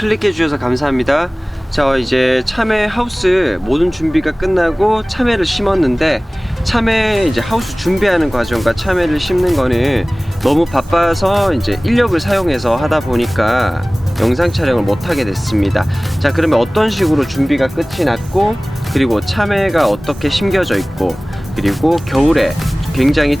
클릭해 주셔서 감사합니다. 자, 이제 참외 하우스 모든 준비가 끝나고 참외를 심었는데 참외 이제 하우스 준비하는 과정과 참외를 심는 거는 너무 바빠서 이제 인력을 사용해서 하다 보니까 영상 촬영을 못 하게 됐습니다. 자, 그러면 어떤 식으로 준비가 끝이 났고 그리고 참외가 어떻게 심겨져 있고 그리고 겨울에 굉장히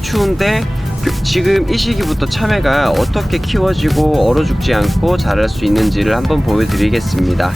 추운데 그- 지금 이 시기부터 참외가 어떻게 키워지고 얼어 죽지 않고 자랄 수 있는지를 한번 보여드리겠습니다.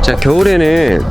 자, 겨울에는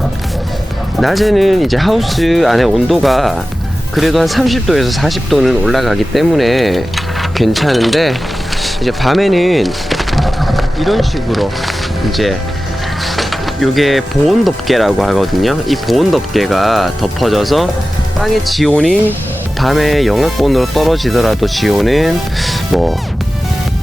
낮에는 이제 하우스 안에 온도가 그래도 한 30도에서 40도는 올라가기 때문에 괜찮은데 이제 밤에는 이런 식으로 이제 요게 보온 덮개라고 하거든요. 이 보온 덮개가 덮어져서 땅의 지온이 밤에 영하권으로 떨어지더라도 지온은 뭐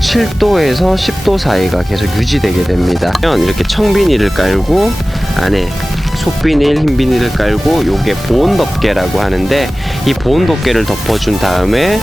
7도에서 10도 사이가 계속 유지되게 됩니다. 이렇게 청비닐을 깔고 안에 속비닐, 흰비닐을 깔고 요게 보온 덮개라고 하는데 이 보온 덮개를 덮어준 다음에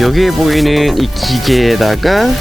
여기에 보이는 이 기계에다가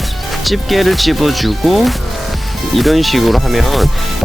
집게를 집어주고 이런 식으로 하면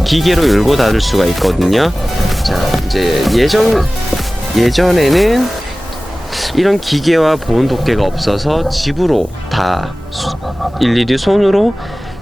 기계로 열고 닫을 수가 있거든요. 자, 이제 예전 예전에는 이런 기계와 보온 도끼가 없어서 집으로 다 수- 일일이 손으로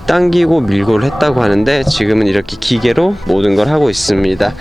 당기고 밀고를 했다고 하는데 지금은 이렇게 기계로 모든 걸 하고 있습니다.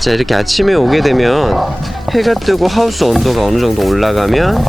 자, 이렇게 아침에 오게 되면 해가 뜨고 하우스 온도가 어느 정도 올라가면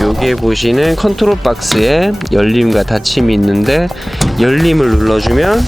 여기에 보시는 컨트롤 박스에 열림과 닫힘이 있는데 열림을 눌러주면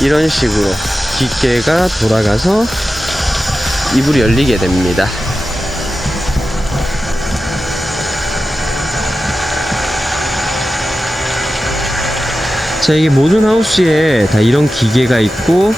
이런 식으로 기계가 돌아가서 이불이 열리게 됩니다. 자, 이게 모든 하우스에 다 이런 기계가 있고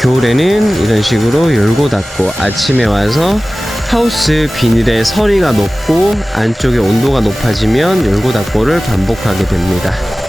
겨울에는 이런 식으로 열고 닫고 아침에 와서 하우스 비닐에 서리가 높고 안쪽에 온도가 높아지면 열고 닫고를 반복하게 됩니다.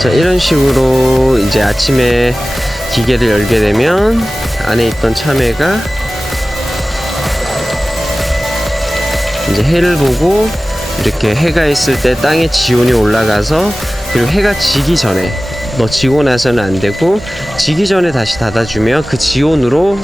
자, 이런 식으로 이제 아침에 기계를 열게 되면 안에 있던 참외가 이제 해를 보고 이렇게 해가 있을 때 땅의 지온이 올라가서 그리고 해가 지기 전에 너 지고 나서는 안 되고 지기 전에 다시 닫아주면 그 지온으로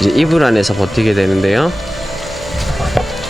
이제 이불 안에서 버티게 되는데요.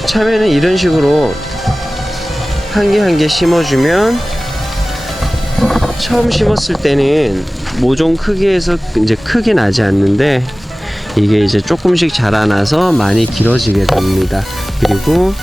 참외는 이런 식으로 한 개한개 심어주면 처음 심었을 때는 모종 크기에서 이제 크게 나지 않는데 이게 이제 조금씩 자라나서 많이 길어지게 됩니다. 그리고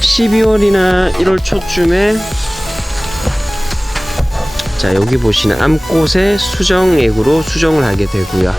12월이나 1월 초쯤에 자 여기 보시는 암꽃에 수정액으로 수정을 하게 되고요.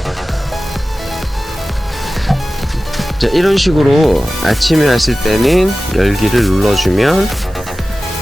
자 이런 식으로 아침에 왔을 때는 열기를 눌러주면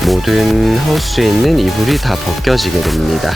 모든 하우스에 있는 이불이 다 벗겨지게 됩니다.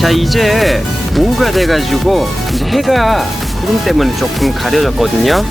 자 이제 오후가 돼가지고 이제 해가 구름 때문에 조금 가려졌거든요.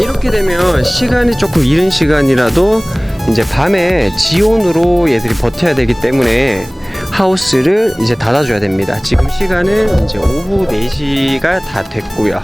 이렇게 되면 시간이 조금 이른 시간이라도 이제 밤에 지온으로 얘들이 버텨야 되기 때문에 하우스를 이제 닫아줘야 됩니다. 지금 시간은 이제 오후 4시가 다 됐고요.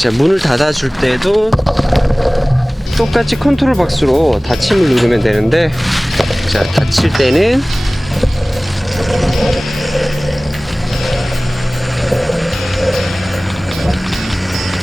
자, 문을 닫아줄 때도 똑같이 컨트롤 박스로 닫힘을 누르면 되는데 자, 닫힐 때는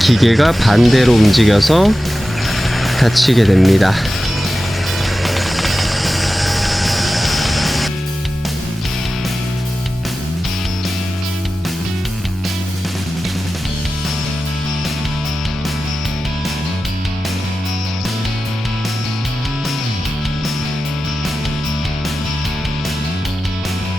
기계가 반대로 움직여서 닫히게 됩니다.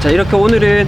자 이렇게 오늘은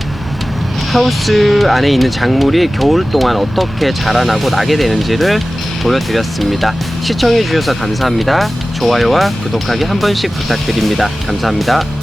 하우스 안에 있는 작물이 겨울 동안 어떻게 자라나고 나게 되는지를 보여드렸습니다. 시청해 주셔서 감사합니다. 좋아요와 구독하기 한 번씩 부탁드립니다. 감사합니다.